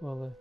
Коли?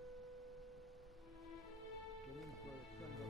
Він по скандал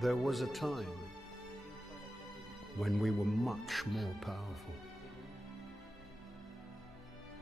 There was a time when we were much more powerful.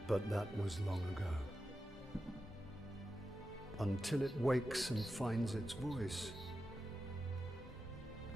But that was long ago. Until it wakes and finds its voice,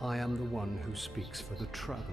I am the one who speaks for the traveler.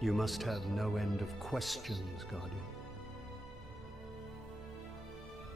You must have no end of questions, Guardian.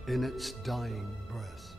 In its dying breath,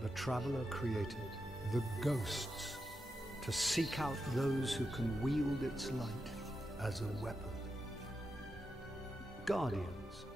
the traveler created the ghosts to seek out those who can wield its light as a weapon. Guardians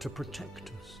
to protect us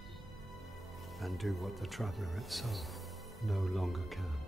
and do what the traveler itself no longer can.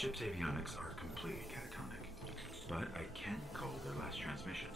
Ship's avionics are completely catatonic, but I can call their last transmission.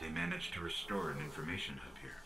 They managed to restore an information hub here.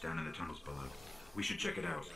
Down in the tunnels below. We should check it out.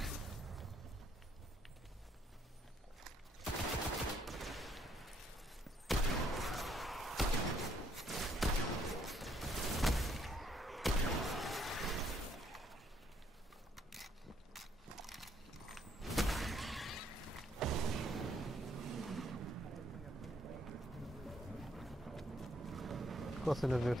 Cosa ele verde?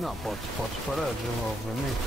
Não, podes, podes parar, obviamente.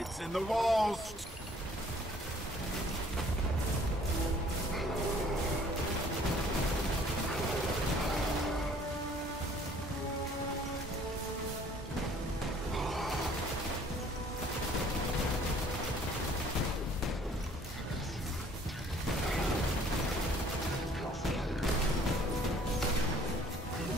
It's in the walls!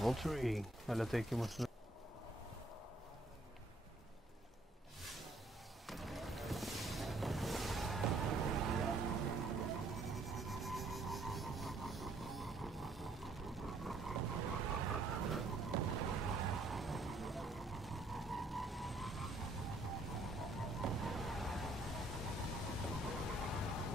Level 3. Olha, tem aqui uma cena.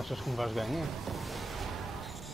Achas que me vais ganhar?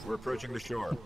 We're approaching the shore.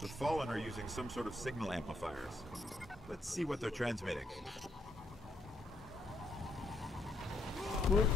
The Fallen are using some sort of signal amplifiers. Let's see what they're transmitting. escuro.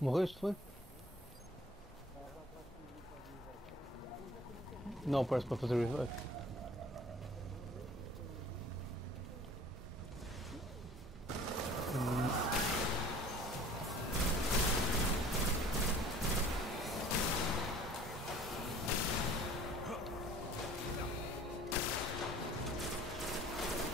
Morreste, foi? Não, parece para fazer revive.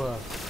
Opa.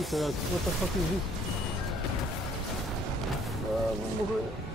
What the fuck is this? Ah,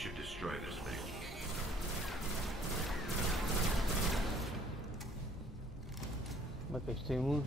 should destroy this thing. Mas que tem.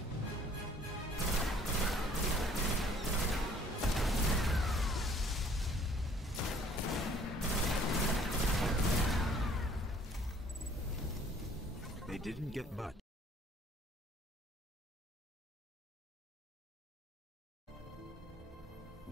They didn't get much.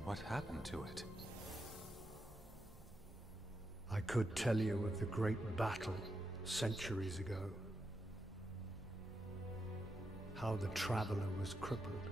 What happened to it? I could tell you of the great battle centuries ago. How the traveler was crippled.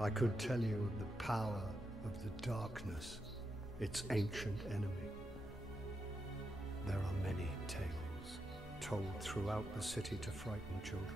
I could tell you of the power of the darkness, its ancient enemy. There are many tales told throughout the city to frighten children.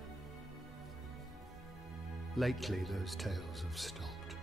Lately, those tales have stopped.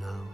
Now,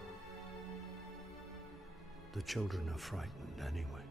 the children are frightened anyway.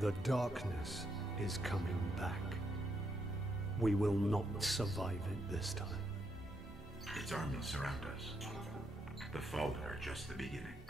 The darkness is coming back. We will not survive it this time. Its armies surround us. The Fallen are just the beginning.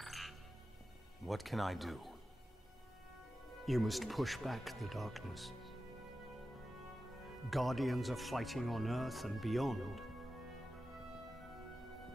What can I do? You must push back the darkness. Guardians are fighting on Earth and beyond.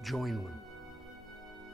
Join them.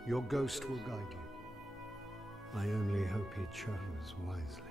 Your ghost will guide you. I only hope he chose wisely.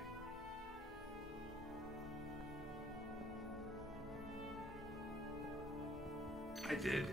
I did.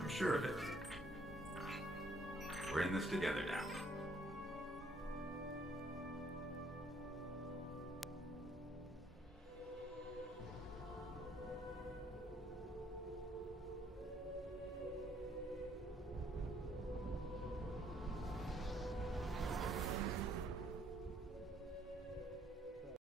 I'm sure of it. We're in this together now.